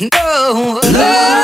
No, no.